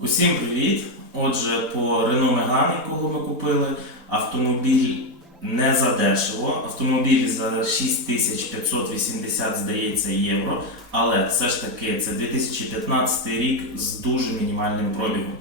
Усім привіт! Отже, по Renault Megane, якого ми купили, автомобіль не за дешево. Автомобіль за 6580, здається, євро. Але все ж таки це 2015 рік з дуже мінімальним пробігом.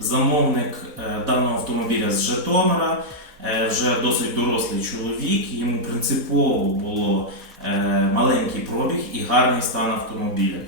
Замовник е, даного автомобіля з Житомира, е, вже досить дорослий чоловік. Йому принципово було е, маленький пробіг і гарний стан автомобіля.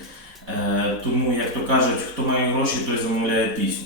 Е, Тому, як то кажуть, хто має гроші, той замовляє пісню.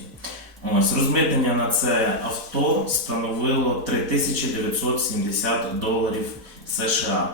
Ось розмитнення на це авто становило 3970 доларів США.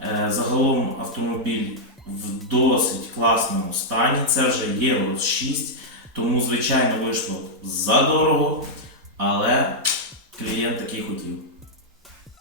Е, Загалом автомобіль в досить класному стані. Це вже Євро 6, тому звичайно вийшло задорого, але клієнт такий хотів.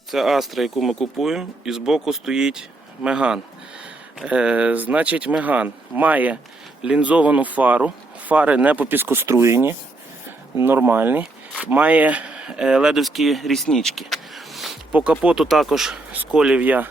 Це Астра, яку ми купуємо, і збоку стоїть Меган. Е, значить, Меган має лінзовану фару, фари не попіскоструєні, нормальні. Має е, ледовські ріснички. По капоту також сколів я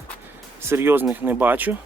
серйозних не бачу.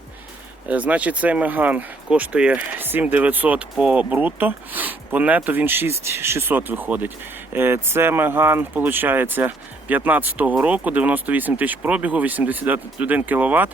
Е, Значить, цей Меган коштує 7900 по брутто, по нету він 6600 виходить. Е, Це Меган, виходить, 15-го року, 98 тисяч пробігу, 81 кВт,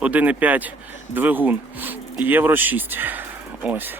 1,5 двигун, євро 6. Ось.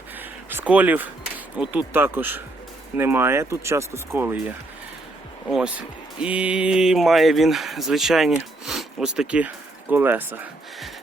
Сколів отут також немає, тут часто сколи є. Ось. І має він звичайні ось такі колеса.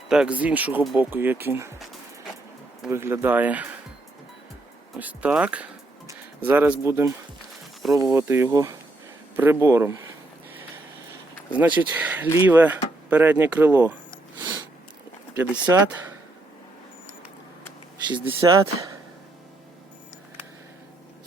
Так, з іншого боку, як він виглядає. Ось так. Зараз будемо пробувати його прибором. Значить, ліве переднє крило 50, 60,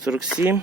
47,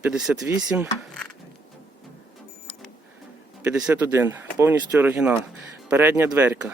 58, 51. Повністю оригінал. Передня дверка.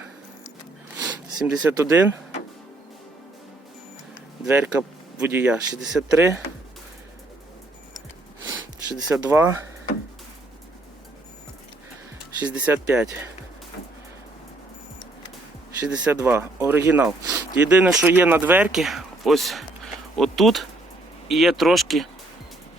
71. Дверка водія. 63. 62. 65. 62. Оригінал. Єдине, що є на дверці, ось отут і є трошки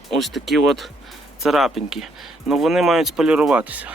ось такі от царапинки. Ну вони мають споліруватися.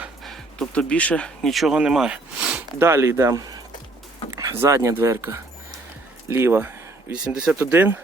Тобто більше нічого немає. Далі йдемо. Задня дверка. Ліва. 81.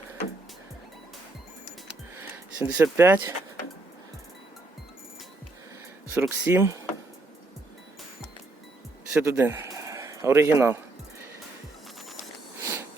75. 47. 51. Оригінал.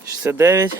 69.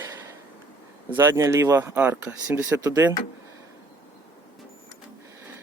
Задня ліва арка. 71.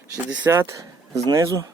60. Знизу.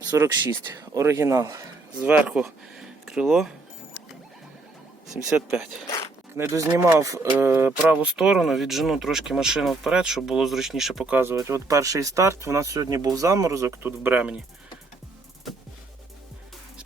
46. Оригінал. Зверху крило. 75. Не дознімав е, праву сторону, віджену трошки машину вперед, щоб було зручніше показувати. От перший старт. У нас сьогодні був заморозок тут в Бремені.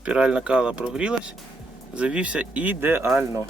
Спіральна кала прогрілась, завівся ідеально.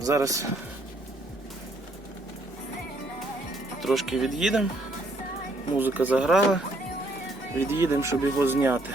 Зараз трошки від'їдемо. Музика заграла. Від'їдемо, щоб його зняти.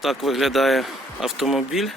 Так виглядає автомобіль.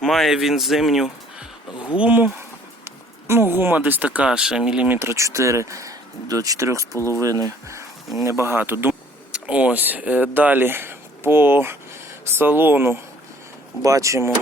Має він зимню гуму. Ну, гума десь така ще міліметра 4 до 4,5. Небагато. Ось, е, далі по салону бачимо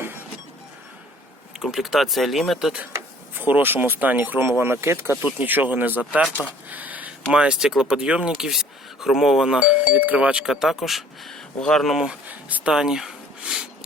комплектація Limited. В хорошому стані хромова накидка, тут нічого не затерто. Має стеклоподйомники, хромована відкривачка також в гарному стані.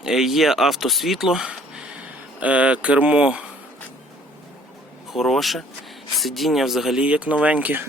Е, Є автосвітло, е, кермо хороше, сидіння взагалі як новеньке.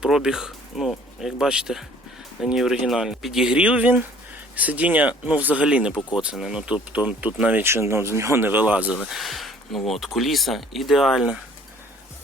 Пробіг, ну, як бачите, на ній оригінальний. Підігрів він. Сидіння ну, взагалі не покоцане. Ну, тобто, тут навіть ще ну, з нього не вилазили. Ну, от, куліса ідеальна.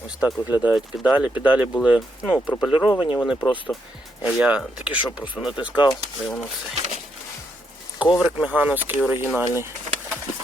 Ось так виглядають педалі. Педалі були ну, прополіровані, вони просто. Я таки що просто натискав, і воно все. Коврик мегановський оригінальний.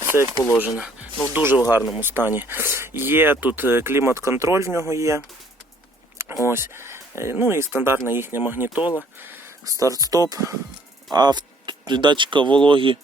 Все як положено. Ну, в дуже гарному стані. Є тут е, клімат-контроль в нього є. Ось. Е, Ну і стандартна їхня магнітола. Старт-стоп. А датчика вологі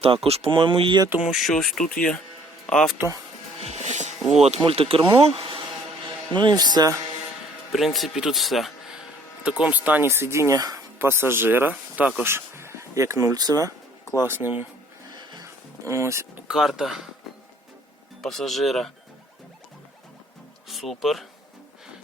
також, по-моєму, є, тому що ось тут є авто. От, мультикермо. Ну і все. В принципі, тут все. В такому стані сидіння пасажира. Також як нульцеве. Класному. Ось карта пасажира. Супер.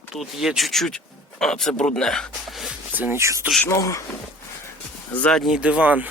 Тут є чуть-чуть. А, це брудне. Це нічого страшного. Задній диван.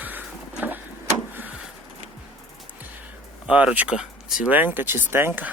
Арочка ціленька, чистенька.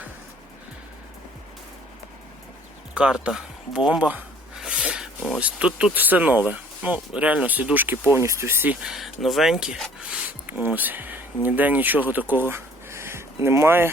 Карта бомба. Ось тут, тут все нове. Ну, реально сідушки повністю всі новенькі. Ось. Ніде нічого такого немає.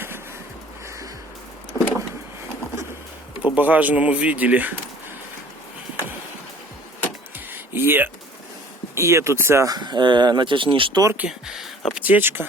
По багажному відділі є, є тут ця е, натяжні шторки, аптечка,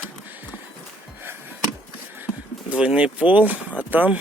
двойний пол, а там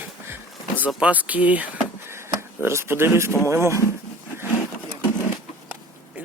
запаски. Зараз подивлюсь, по-моєму.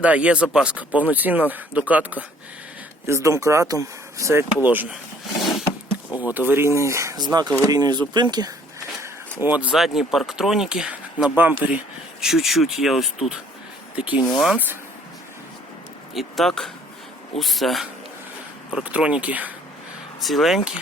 Да, є запаска, повноцінна докатка з домкратом, все як положено. От, аварійний знак аварійної зупинки. От задні парктроніки на бампері чуть-чуть є ось тут такий нюанс. І так усе. Парктроніки ціленькі.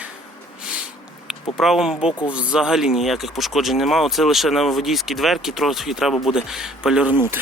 По правому боку взагалі ніяких пошкоджень немає. Це лише на водійській дверці трохи треба буде полірнути.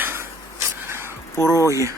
Пороги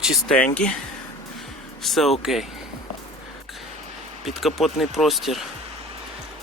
чистенькі, все окей. Підкапотний простір,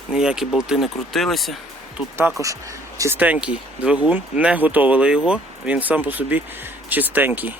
ніякі болти не крутилися. Тут також чистенький двигун, не готовили його, він сам по собі чистенький.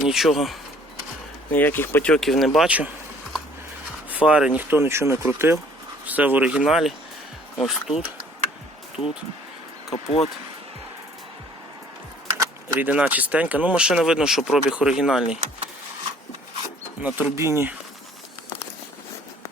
Нічого, ніяких потьоків не бачу. Фари ніхто нічого не крутив, все в оригіналі. Ось тут, тут, капот. Рідина чистенька. Ну, машина видно, що пробіг оригінальний. На турбіні.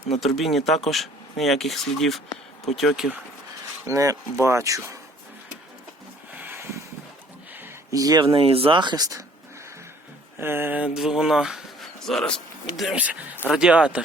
На турбіні також ніяких слідів потьоків не бачу. Є в неї захист е, двигуна. Зараз дивимося. Радіатор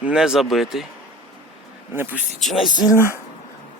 не забитий, не посічений сильно.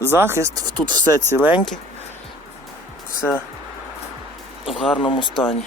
Захист, тут все ціленьке, все в гарному стані.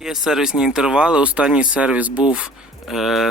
Є сервісні інтервали. Останній сервіс був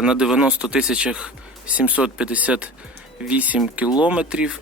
на 90 тисячах 758 кілометрів.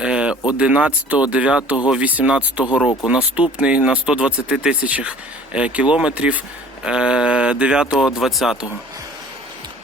е, 11, 9, 18 року. Наступний на 120 тисячах е, кілометрів е, 9, 20.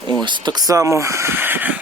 Ось так само.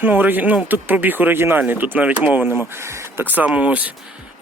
Ну, ну, тут пробіг оригінальний, тут навіть мови нема. Так само ось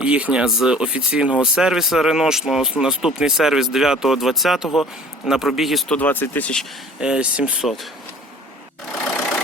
їхня з офіційного сервісу реношного. Наступний сервіс 9-20 на пробігі 120 тисяч е, 700.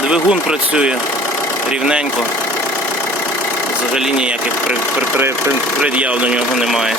Двигун працює рівненько. Взагалі ніяких пред'яв до нього немає.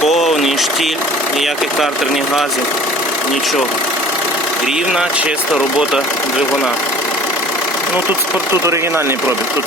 Повний штіль, ніяких картерних газів, нічого. Рівна, чиста робота двигуна. Ну тут, тут оригінальний пробіг, тут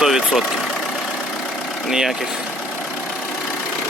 100%. Ніяких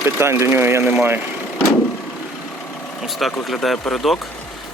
питань до нього я не маю. Ось так виглядає передок.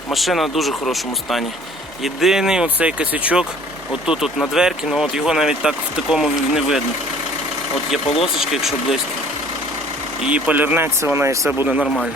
Машина в дуже хорошому стані. Єдиний оцей косячок, отут от на дверці, ну от його навіть так в такому не видно. От є полосочка, якщо близько. Її полірнеться вона і все буде нормально.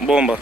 Бомба.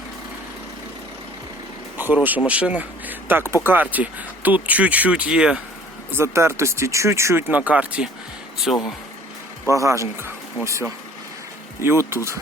Хороша машина. Так, по карті. Тут чуть-чуть є затертості, чуть-чуть на карті цього багажника. Ось. І отут.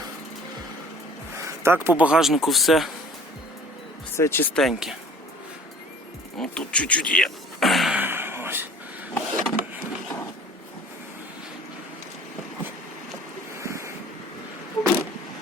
Так по багажнику все, все чистеньке. Ну, тут чуть-чуть є.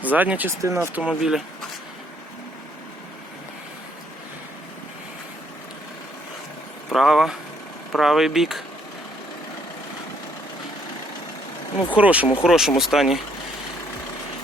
Задня частина автомобіля. Права, правий бік. Ну, в хорошому, хорошому стані.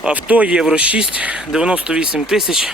Авто Євро 6, 98 тисяч.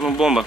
Ну, бомба.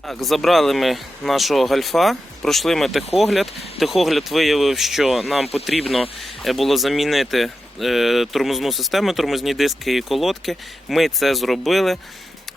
Так, забрали ми нашого гальфа, пройшли ми техогляд. Техогляд виявив, що нам потрібно е, було замінити е, тормозну систему, тормозні диски і колодки. Ми це зробили.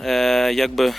Е, якби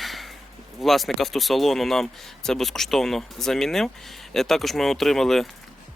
власник автосалону нам це безкоштовно замінив. Е, також ми отримали,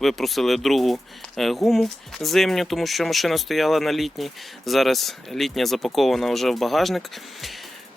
випросили другу е, гуму зимню, тому що машина стояла на літній. Зараз літня запакована вже в багажник.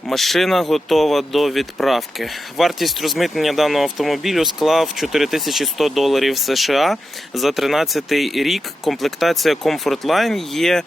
Машина готова до відправки. Вартість розмитнення даного автомобілю склав 4100 доларів США за 13 рік. Комплектація Comfort Line є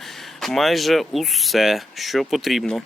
майже усе, що потрібно.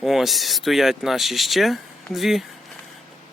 Ось стоять наші ще дві,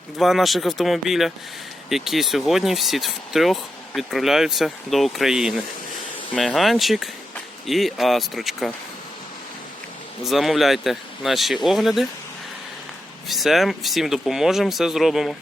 два наших автомобіля, які сьогодні всі втрьох відправляються до України. Меганчик і Астрочка. Замовляйте наші огляди. Всем, всім допоможемо, все зробимо.